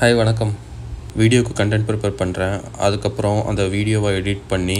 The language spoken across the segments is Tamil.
ஹாய் வணக்கம். வீடியோக்கு கண்டென்ட் ப்ரிப்பேர் பண்ணுறேன் அதுக்கப்புறம் அந்த வீடியோவை எடிட் பண்ணி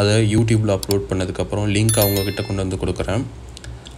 அதை யூடியூப்பில் அப்லோட் பண்ணதுக்கப்புறம் லிங்க் அவங்கக்கிட்ட கொண்டு வந்து கொடுக்குறேன்.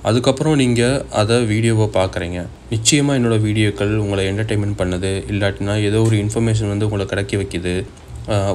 அதுக்கப்புறம் நீங்கள் அதை வீடியோவை பார்க்குறீங்க. நிச்சயமாக என்னோடய வீடியோக்கள் உங்களை என்டர்டெயின்மெண்ட் பண்ணுது. இல்லாட்டினா ஏதோ ஒரு இன்ஃபர்மேஷன் வந்து உங்களை கிடைக்க வைக்குது.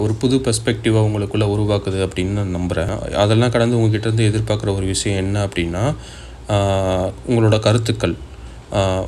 ஒரு புது பெர்ஸ்பெக்டிவாக உங்களுக்குள்ளே உருவாக்குது அப்படின்னு நான் நம்புகிறேன் அதெல்லாம் கடந்து உங்ககிட்ட இருந்து எதிர்பார்க்குற ஒரு விஷயம் என்ன அப்படின்னா உங்களோட கருத்துக்கள்.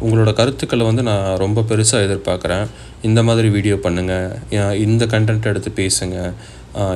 உங்களோட கருத்துக்களை வந்து நான் ரொம்ப பெருசாக எதிர்பார்க்குறேன். இந்த மாதிரி வீடியோ பண்ணுங்கள் இந்த கண்டென்ட் எடுத்து பேசுங்க.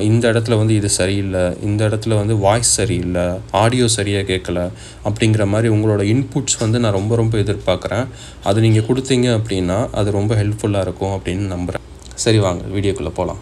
இந்த இடத்துல வந்து இது சரியில்லை. இந்த இடத்துல வந்து வாய்ஸ் சரியில்லை. ஆடியோ சரியாக கேட்கல. அப்படிங்கிற மாதிரி உங்களோட இன்புட்ஸ் வந்து நான் ரொம்ப ரொம்ப எதிர்பார்க்குறேன். அது நீங்கள் கொடுத்தீங்க அப்படின்னா அது ரொம்ப ஹெல்ப்ஃபுல்லாக இருக்கும் அப்படின்னு நம்புகிறேன் சரி வாங்க. வீடியோக்குள்ளே போகலாம்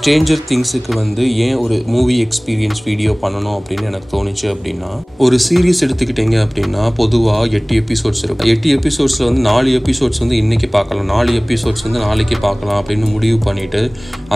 ஸ்ட்ரேஞ்சர் திங்ஸுக்கு வந்து ஏன் ஒரு மூவி எக்ஸ்பீரியன்ஸ் வீடியோ பண்ணணும் அப்படின்னு எனக்கு தோணுச்சு அப்படின்னா ஒரு சீரீஸ் எடுத்துக்கிட்டீங்க அப்படின்னா பொதுவாக எட்டு எபிசோட்ஸ் இருக்கும். எட்டு எபிசோட்ஸில் வந்து நாலு எபிசோட்ஸ் வந்து இன்றைக்கி பார்க்கலாம். நாலு எபிசோட்ஸ் வந்து நாளைக்கு பார்க்கலாம் அப்படின்னு முடிவு பண்ணிவிட்டு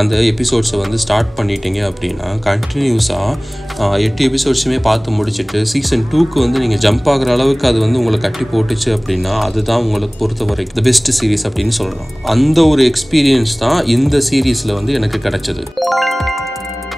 அந்த எபிசோட்ஸை வந்து ஸ்டார்ட் பண்ணிட்டீங்க அப்படின்னா கண்டினியூஸாக எட்டு எபிசோட்ஸுமே பார்த்து முடிச்சுட்டு சீசன் டூக்கு வந்து நீங்கள் ஜம்ப் ஆகிற அளவுக்கு அது வந்து உங்களை கட்டி போட்டுச்சு அப்படின்னா அதுதான் உங்களுக்கு பொறுத்த வரைக்கும் த பெஸ்ட் சீரீஸ் அப்படின்னு சொல்லலாம். அந்த ஒரு எக்ஸ்பீரியன்ஸ் தான் இந்த சீரீஸில் வந்து எனக்கு கிடச்சிது.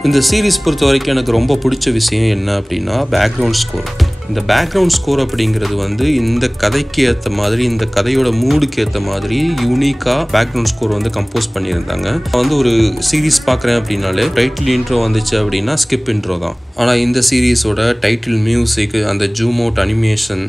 இந்த சீரீஸ் பொறுத்த வரைக்கும் எனக்கு ரொம்ப பிடிச்ச விஷயம் என்ன அப்படின்னா பேக்ரவுண்ட் ஸ்கோர் இந்த பேக்ரவுண்ட் ஸ்கோர் அப்படிங்கிறது வந்து இந்த கதைக்கு ஏற்ற மாதிரி இந்த கதையோட மூடுக்கு ஏற்ற மாதிரி யூனிக்காக பேக்ரவுண்ட் ஸ்கோர் வந்து கம்போஸ் பண்ணியிருந்தாங்க. நான் வந்து ஒரு சீரீஸ் பார்க்குறேன் அப்படின்னாலே டைட்டில் இன்ட்ரோ வந்துச்சு அப்படின்னா ஸ்கிப் இன்ட்ரோ தான். ஆனால் இந்த சீரீஸோட டைட்டில் மியூசிக் அந்த zoom out animation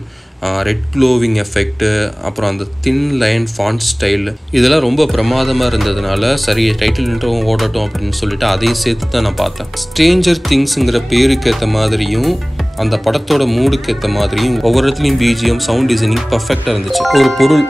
red glowing effect அப்புறம் அந்த தின் லைன் ஃபாண்ட் ஸ்டைல் இதெல்லாம் ரொம்ப பிரமாதமாக இருந்ததுனால சரி டைட்டில் இன்ட்ரோவும் ஓடட்டும் அப்படின்னு சொல்லிட்டு அதையும் சேர்த்து தான் நான் பார்த்தேன். ஸ்ட்ரேஞ்சர் திங்ஸுங்கிற பேருக்கு ஏற்ற மாதிரியும் அந்த படத்தோட மூடுக்கு ஏற்ற மாதிரியும் ஒவ்வொரு இடத்துலையும் பிஜிஎம் சவுண்ட் டிசைனிங் பர்ஃபெக்டாக இருந்துச்சு. ஒரு பொருள்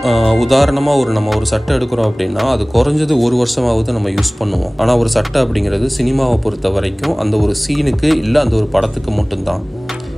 உதாரணமாக ஒரு நம்ம ஒரு சட்டை எடுக்கிறோம் அப்படின்னா அது குறைஞ்சது ஒரு வருஷமாவது நம்ம யூஸ் பண்ணுவோம். ஆனால் ஒரு சட்டை அப்படிங்கிறது சினிமாவை பொறுத்த வரைக்கும் அந்த ஒரு சீனுக்கு இல்லை அந்த ஒரு படத்துக்கு மட்டும்தான்.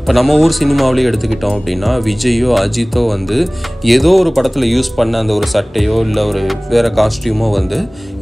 இப்போ நம்ம ஊர் சினிமாவிலே எடுத்துக்கிட்டோம் அப்படின்னா விஜயோ அஜித்தோ வந்து ஏதோ ஒரு படத்தில் யூஸ் பண்ண அந்த ஒரு சட்டையோ இல்லை ஒரு வேறு காஸ்டியூமோ வந்து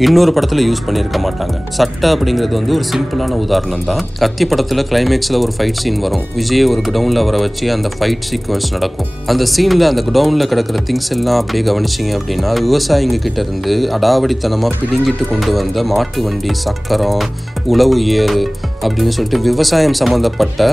இன்னொரு படத்தில் யூஸ் பண்ணியிருக்க மாட்டாங்க. சட்டை அப்படிங்கிறது வந்து ஒரு சிம்பிளான உதாரணம் தான். கத்தி படத்தில் கிளைமேக்ஸில் ஒரு ஃபைட் சீன் வரும். விஜய் ஒரு குடவுனில் வர வச்சு அந்த ஃபைட் சீக்வன்ஸ் நடக்கும். அந்த சீனில் அந்த குடவுனில் கிடக்கிற திங்ஸ் எல்லாம் அப்படியே கவனிச்சிங்க அப்படின்னா விவசாயிங்க கிட்ட இருந்து அடாவடித்தனமாக பிடுங்கிட்டு கொண்டு வந்த மாட்டு வண்டி சக்கரம் உழவு ஏறு அப்படின்னு சொல்லிட்டு விவசாயம் சம்மந்தப்பட்ட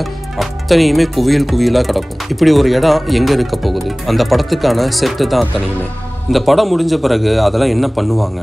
அத்தனையுமே குவியல் குவியலாக கிடக்கும். இப்படி ஒரு இடம் எங்கே இருக்க போகுது? அந்த படத்துக்கான செட்டு தான் அத்தனையுமே. இந்த படம் முடிஞ்ச பிறகு அதெல்லாம் என்ன பண்ணுவாங்க?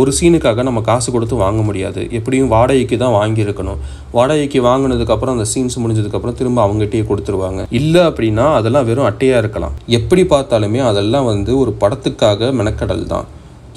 ஒரு சீனுக்காக நம்ம காசு கொடுத்து வாங்க முடியாது. எப்படியும் வாடகைக்கு தான் வாங்கியிருக்கணும். வாடகைக்கு வாங்கினதுக்கப்புறம் அந்த சீன்ஸ் முடிஞ்சதுக்கப்புறம் திரும்ப அவங்ககிட்டயே கொடுத்துருவாங்க. இல்லை அப்படின்னா அதெல்லாம் வெறும் அட்டையாக இருக்கலாம். எப்படி பார்த்தாலுமே அதெல்லாம் வந்து ஒரு படத்துக்காக மெனக்கடல் தான்.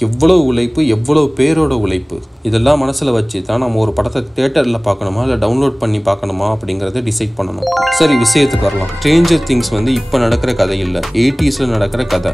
எவ்வளோ உழைப்பு எவ்வளோ பேரோட உழைப்பு இதெல்லாம் மனசில் வச்சு தான் நம்ம ஒரு படத்தை தேட்டரில் பார்க்கணுமா இல்லை டவுன்லோட் பண்ணி பார்க்கணுமா அப்படிங்கிறத டிசைட் பண்ணணும். சரி விஷயத்துக்கு வரலாம். ஸ்ட்ரேஞ்சர் திங்ஸ் வந்து இப்போ நடக்கிற கதை இல்லை. எயிட்டிஸில் நடக்கிற கதை.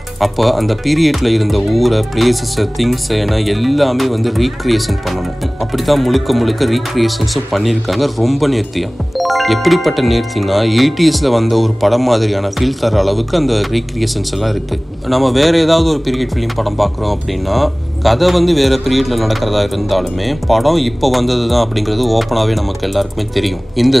அப்போ அந்த பீரியடில் இருந்த ஊரை பிளேசஸை திங்ஸை என எல்லாமே வந்து ரீக்ரியேஷன் பண்ணணும். அப்படி தான் முழுக்க முழுக்க ரீக்ரியேஷன்ஸும் பண்ணியிருக்காங்க. ரொம்ப நேர்த்தியாக எப்படிப்பட்ட நேர்த்தினா எயிட்டிஸில் வந்த ஒரு படம் மாதிரியான ஃபீல் தர அளவுக்கு அந்த ரீக்ரியேஷன்ஸ் எல்லாம் இருக்குது நம்ம வேறு ஏதாவது ஒரு பீரியட் ஃபிலிம் படம் பார்க்குறோம் அப்படின்னா கதை வந்து வேறு பீரியடில் நடக்கிறதா இருந்தாலுமே படம் இப்போ வந்தது தான் அப்படிங்கிறது ஓப்பனாகவே நமக்கு எல்லாருக்குமே தெரியும். இந்த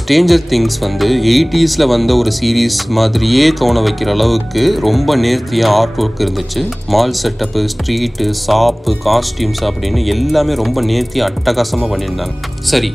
ஸ்டேஞ்சர் திங்ஸ் வந்து எயிட்டிஸில் வந்த ஒரு சீரீஸ் மாதிரியே தோண வைக்கிற அளவுக்கு ரொம்ப நேர்த்தியாக ஆர்ட் ஒர்க் இருந்துச்சு. Mall setup street shop costumes அப்படின்னு எல்லாமே ரொம்ப நேர்த்தியாக அட்டகாசமாக பண்ணியிருந்தாங்க. சரி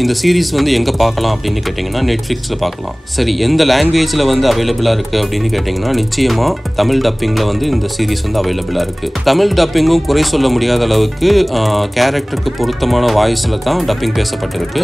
இந்த சீரீஸ் வந்து எங்கே பார்க்கலாம் அப்படின்னு கேட்டிங்கன்னா நெட்ஃப்ளிக்ஸில் பார்க்கலாம். சரி எந்த லாங்குவேஜில் வந்து அவைலபிளாக இருக்குது அப்படின்னு கேட்டிங்கன்னா நிச்சயமாக தமிழ் டப்பிங்கில் வந்து இந்த சீரீஸ் வந்து அவைலபிளாக இருக்குது தமிழ் டப்பிங்கும் குறை சொல்ல முடியாத அளவுக்கு கேரக்டருக்கு பொருத்தமான வாய்ஸில் தான் டப்பிங் பேசப்பட்டிருக்கு.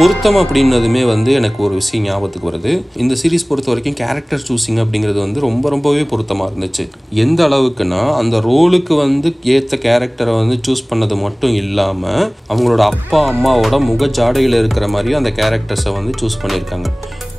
பொருத்தம் அப்படின்னதுமே வந்து எனக்கு ஒரு விஷயம் ஞாபகத்துக்கு வருது. இந்த சீரீஸ் பொறுத்த வரைக்கும் கேரக்டர் சூஸிங் அப்படிங்கிறது வந்து ரொம்ப ரொம்பவே பொருத்தமாக இருந்துச்சு. எந்த அளவுக்குன்னா அந்த ரோலுக்கு வந்து ஏற்ற கேரக்டரை வந்து சூஸ் பண்ணது மட்டும் இல்லாமல் அவங்களோட அப்பா அம்மா அம்மாவோட முக ஜாடையில் இருக்கிற மாதிரியும் அந்த கேரக்டர்ஸை வந்து சூஸ் பண்ணியிருக்காங்க.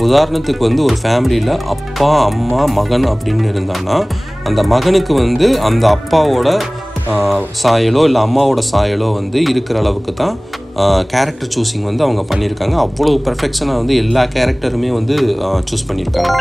உதாரணத்துக்கு வந்து ஒரு ஃபேமிலியில் அப்பா அம்மா மகன் அப்படின்னு இருந்தான்னா அந்த மகனுக்கு வந்து அந்த அப்பாவோட சாயலோ இல்லை அம்மாவோட சாயலோ வந்து இருக்கிற அளவுக்கு தான் கேரக்டர் சூஸிங் வந்து அவங்க பண்ணியிருக்காங்க. அவ்வளோ பெர்ஃபெக்ஷனாக வந்து எல்லா கேரக்டருமே வந்து சூஸ் பண்ணியிருக்காங்க.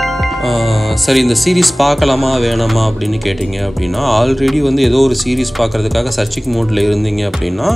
சரி இந்த சீரிஸ் பார்க்கலாமா வேணாமா அப்படின்னு கேட்டிங்க அப்படின்னா ஆல்ரெடி வந்து ஏதோ ஒரு சீரிஸ் பார்க்குறதுக்காக சர்ச்சிங் மோடில் இருந்தீங்க அப்படின்னா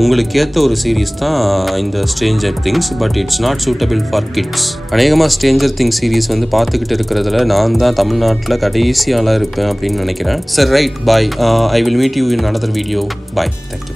உங்களுக்கு ஏற்ற ஒரு சீரிஸ் தான் இந்த Stranger Things but it's not suitable for kids அநேகமாக ஸ்ட்ரேஞ்சர் திங்ஸ் சீரிஸ் வந்து பார்த்துக்கிட்டு இருக்கிறதுல நான் தான் தமிழ்நாட்டில் கடைசி ஆளாக இருப்பேன் அப்படின்னு நினைக்கிறேன். சரி right bye I will meet you in another video bye thank